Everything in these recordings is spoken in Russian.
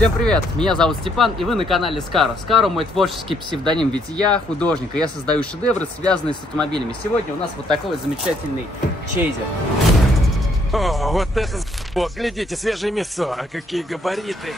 Всем привет! Меня зовут Степан, и вы на канале Скаро. Скаро мой творческий псевдоним, ведь я художник, и я создаю шедевры, связанные с автомобилями. Сегодня у нас вот такой вот замечательный чейзер. О, вот это О, глядите, свежее мясо, а какие габариты.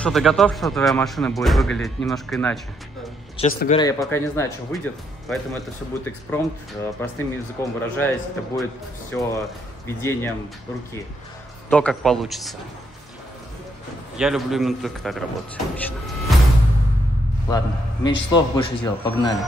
Что, ты готов, что твоя машина будет выглядеть немножко иначе? Честно говоря, я пока не знаю, что выйдет, поэтому это все будет экспромт. Э, Простым языком выражаясь, это будет все ведением руки. То, как получится. Я люблю именно только так работать обычно. Ладно, меньше слов, больше дел. Погнали.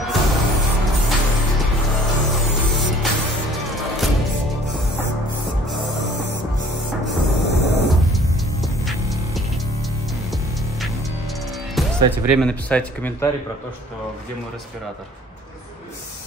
Кстати, время написать комментарий про то, что где мой респиратор.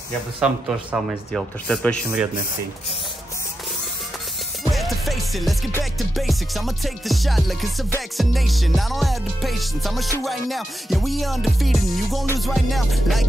Я бы сам то же самое сделал, потому что это очень вредная хрень. We have to face it, let's get back to basics. I'ma take the shot like it's a vaccination. I don't have the patience, I'ma shoot right now. Yeah, we undefeated, and you gon' lose right now. Like.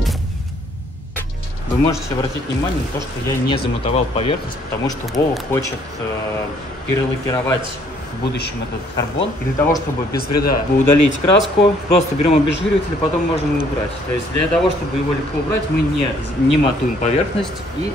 Вы можете обратить внимание на то, что я не замутовал поверхность, потому что Вова хочет э, перелакировать в будущем этот карбон. И для того, чтобы без вреда удалить краску, просто берем обезжириватель потом можем убрать. То есть для того, чтобы его легко убрать, мы не, не матуем поверхность и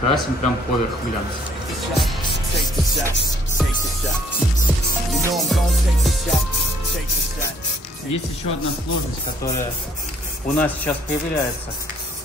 красим прям поверх глянца. Есть еще одна сложность, которая у нас сейчас появляется.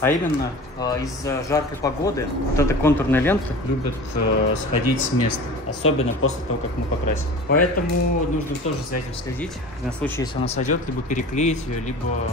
А именно, э, из-за жаркой погоды вот эта контурная лента любит э, сходить с места. Особенно после того, как мы покрасим. Поэтому нужно тоже за этим следить. На случай, если она сойдет, либо переклеить ее, либо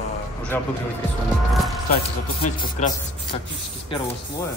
уже обыгрывать рисунок. Кстати, зато смотрите, как краска практически с первого слоя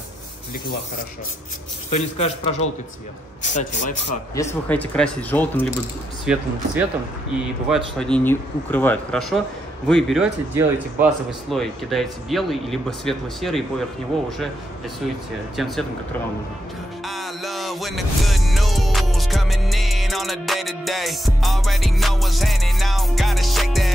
легла хорошо. Что не скажешь про желтый цвет. Кстати, лайфхак. Если вы хотите красить желтым либо светлым цветом, и бывает, что они не укрывают хорошо, вы берете, делаете базовый слой, кидаете белый, либо светло-серый, и поверх него уже рисуете тем цветом, который вам нужен.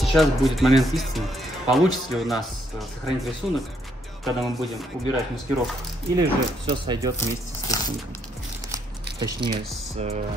Сейчас будет момент истины. Получится ли у нас э, сохранить рисунок, когда мы будем убирать маскировку, или же все сойдет вместе с рисунком. Точнее, с, э,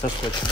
со скотчем.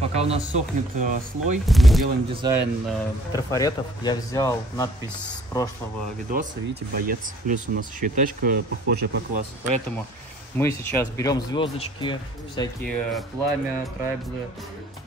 Пока у нас сохнет э, слой, мы делаем дизайн э, трафаретов. Я взял надпись с прошлого видоса, видите, боец. Плюс у нас еще и тачка похожая по классу. Поэтому мы сейчас берем звездочки, всякие пламя, трайблы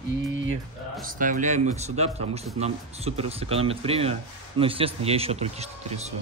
и вставляем их сюда, потому что это нам супер сэкономит время. Ну, естественно, я еще от что-то рисую.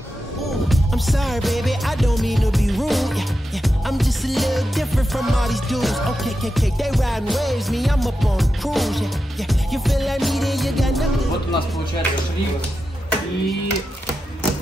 Ooh, I'm sorry, baby, I don't mean to be rude. Yeah, yeah, I'm just a little different from all these dudes. Okay, okay, okay, they riding waves, me, I'm up on a cruise. Yeah, yeah, you feel like me, then you got nothing. Вот у нас получается шрифт и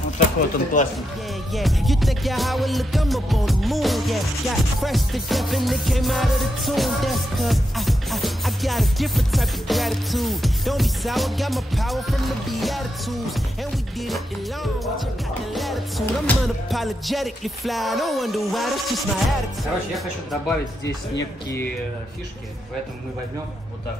вот такой вот он классный. Yeah, yeah, you think yeah, how it look, I'm up on the moon. Yeah, got fresh to death and it came out of the tomb. That's cause I, I, I got a different type of gratitude. Don't be sour, got my power from the Beatitudes. And we did it alone, check out the latitude. I'm unapologetically fly, don't wonder why, that's just my attitude. Короче, я хочу добавить здесь некие фишки, поэтому мы возьмем вот так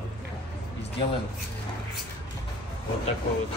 вот и сделаем вот такой вот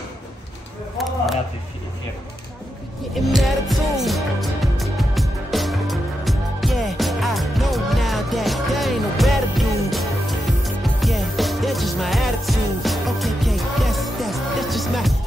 мятый эффект. Yeah, I know now that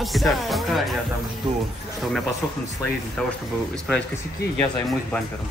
Итак, пока я там жду, что у меня посохнут слои для того, чтобы исправить косяки, я займусь бампером.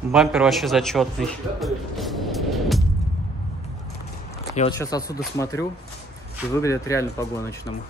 Бампер вообще зачетный. Я вот сейчас отсюда смотрю, и выглядит реально по-гоночному.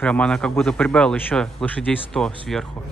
Прямо она как будто прибавила еще лошадей 100 сверху.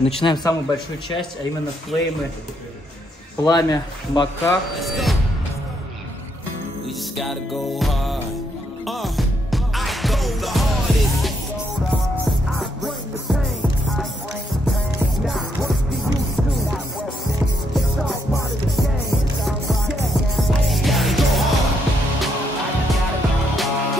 Начинаем самую большую часть, а именно флеймы, пламя, мака. We just gotta go hard.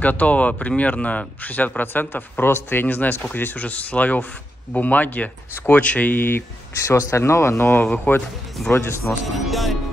Готово примерно 60%. Просто я не знаю, сколько здесь уже слоев бумаги, скотча и всего остального, но выходит вроде сносно.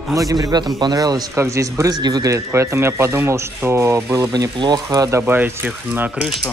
Многим ребятам понравилось, как здесь брызги выглядят, поэтому я подумал, что было бы неплохо добавить их на крышу.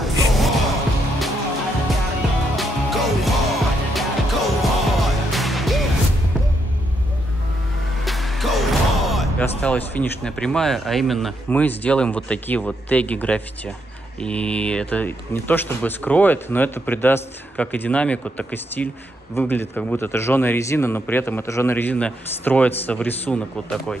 Осталась финишная прямая, а именно мы сделаем вот такие вот теги граффити. И это не то чтобы скроет, но это придаст как и динамику, так и стиль. Выглядит как будто это жженая резина, но при этом эта жженая резина строится в рисунок вот такой.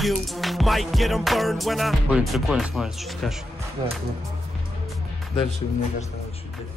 You might get 'em burned when I Блин, прикольно смотрится, что скажешь. Да, ну. Дальше, мне кажется, надо чуть быть.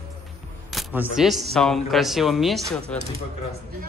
Вот здесь, в самом красивом месте, вот в этом. Типа красный.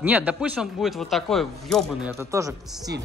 Нет, да пусть он будет вот такой въебанный, это тоже стиль.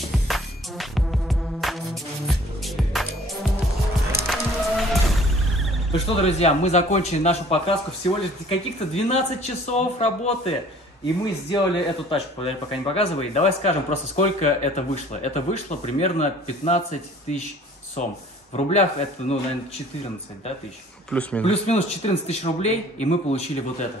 Что, друзья, мы закончили нашу покраску всего лишь каких-то 12 часов работы. И мы сделали эту тачку, пока не показывай. Давай скажем просто, сколько это вышло. Это вышло примерно 15 тысяч сом. В рублях это, ну, наверное, 14 да, тысяч. Плюс-минус. Плюс-минус 14 тысяч рублей, и мы получили вот это.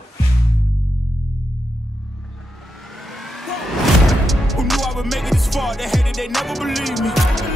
I make.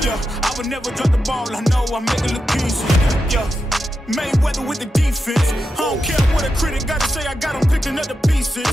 Yeah, I would never drop the ball. I know I'm making look easy. Yeah, Mayweather with the defense. I don't care what a critic got to say. I got 'em picking up the pieces.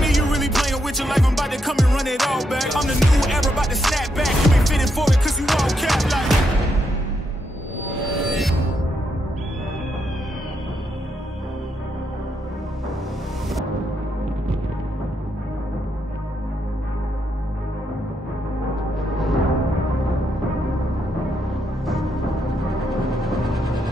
Me, you really playing with your life. I'm about to come and run it all back. I'm the new era, about to snap back. You ain't fitting for it, cause you all cap like.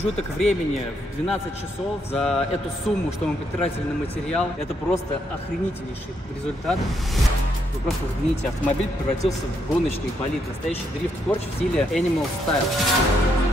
Промежуток времени в 12 часов, за эту сумму, что мы потратили на материал, это просто охренительнейший результат. Вы просто взгляните, автомобиль превратился в гоночный болид, настоящий дрифт-корч в стиле Animal Style.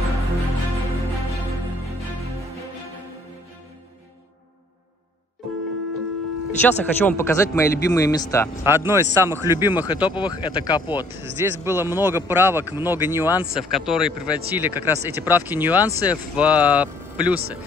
Сейчас я хочу вам показать мои любимые места. Одно из самых любимых и топовых это капот. Здесь было много правок, много нюансов, которые превратили как раз эти правки нюансы в а, плюсы.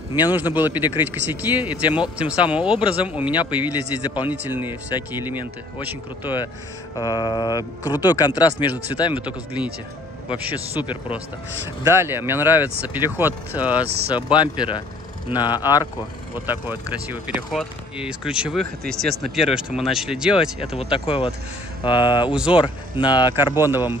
Мне нужно было перекрыть косяки, и тем, тем самым образом у меня появились здесь дополнительные всякие элементы. Очень крутое, э, крутой контраст между цветами, вы только взгляните. Вообще супер просто. Далее, мне нравится переход э, с бампера на арку. Вот такой вот красивый переход. И из ключевых, это, естественно, первое, что мы начали делать, это вот такой вот э, узор на карбоновом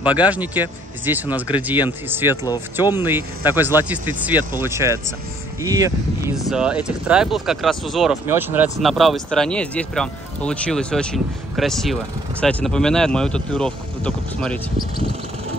багажнике. Здесь у нас градиент из светлого в темный. Такой золотистый цвет получается. И из э, этих трайблов, как раз узоров, мне очень нравится на правой стороне. Здесь прям получилось очень красиво. Кстати, напоминает мою татуировку. Вы только посмотрите.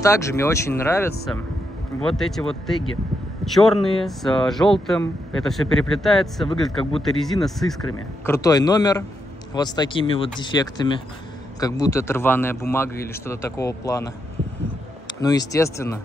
Также мне очень нравятся вот эти вот теги. Черные с э, желтым. Это все переплетается. Выглядит как будто резина с искрами. Крутой номер. Вот с такими вот дефектами. Как будто это рваная бумага или что-то такого плана. Ну, естественно,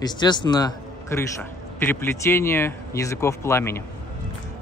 естественно, крыша. Переплетение языков пламени.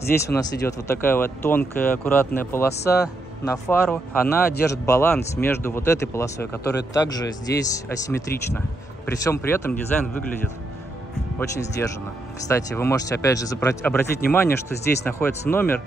Здесь у нас идет вот такая вот тонкая, аккуратная полоса на фару. Она держит баланс между вот этой полосой, которая также здесь асимметрична. При всем при этом дизайн выглядит очень сдержанно. Кстати, вы можете опять же обратить внимание, что здесь находится номер,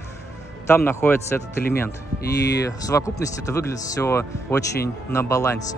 там находится этот элемент. И в совокупности это выглядит все очень на балансе.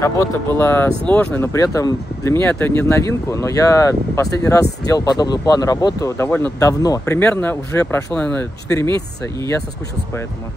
Работа была сложной, но при этом для меня это не новинку, но я последний раз делал подобную плану работу довольно давно. Примерно уже прошло, наверное, 4 месяца, и я соскучился по этому.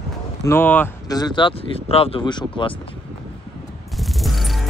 Но результат и вправду вышел классный.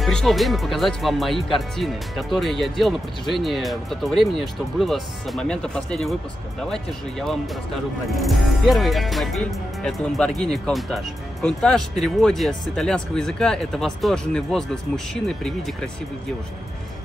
Пришло время показать вам мои картины, которые я делал на протяжении вот этого времени, что было с момента последнего выпуска. Давайте же я вам расскажу про них. Первый автомобиль – это Lamborghini Countach. Countach в переводе с итальянского языка – это восторженный возглас мужчины при виде красивой девушки.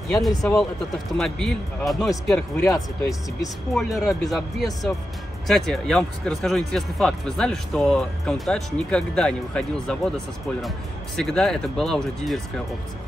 Я нарисовал этот автомобиль одной из первых вариаций, то есть без спойлера, без обвесов, кстати, я вам расскажу интересный факт. Вы знали, что Countach никогда не выходил с завода со спойлером? Всегда это была уже дилерская опция.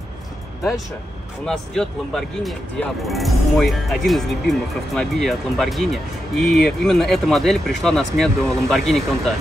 Дальше у нас идет Lamborghini Diablo. Мой один из любимых автомобилей от Lamborghini. И именно эта модель пришла на смену Lamborghini Countach.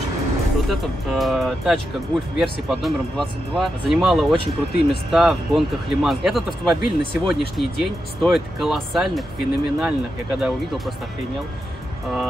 Вот эта э, тачка Гольф версии под номером 22 занимала очень крутые места в гонках Лиман. Этот автомобиль на сегодняшний день стоит колоссальных, феноменальных, я когда увидел, просто охренел,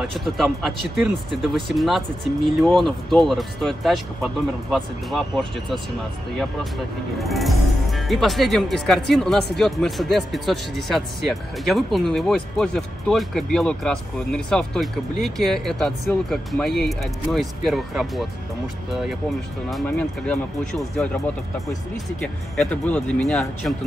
что-то там от 14 до 18 миллионов долларов стоит тачка под номером 22 Porsche 917. Я просто офигел. И последним из картин у нас идет Mercedes 560 SEC. Я выполнил его, используя только белую краску, нарисовав только блики. Это отсылка к моей одной из первых работ, потому что я помню, что на момент, когда мне получилось сделать работу в такой стилистике, это было для меня чем-то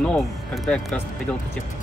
новым, когда я как раз ходил по технике.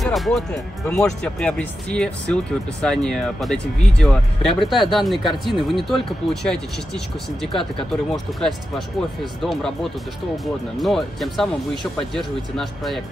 Все работы вы можете приобрести в ссылке в описании под этим видео. Приобретая данные картины, вы не только получаете частичку синдиката, который может украсить ваш офис, дом, работу, да что угодно, но тем самым вы еще поддерживаете наш проект.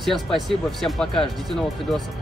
Всем спасибо, всем пока, ждите новых видосов.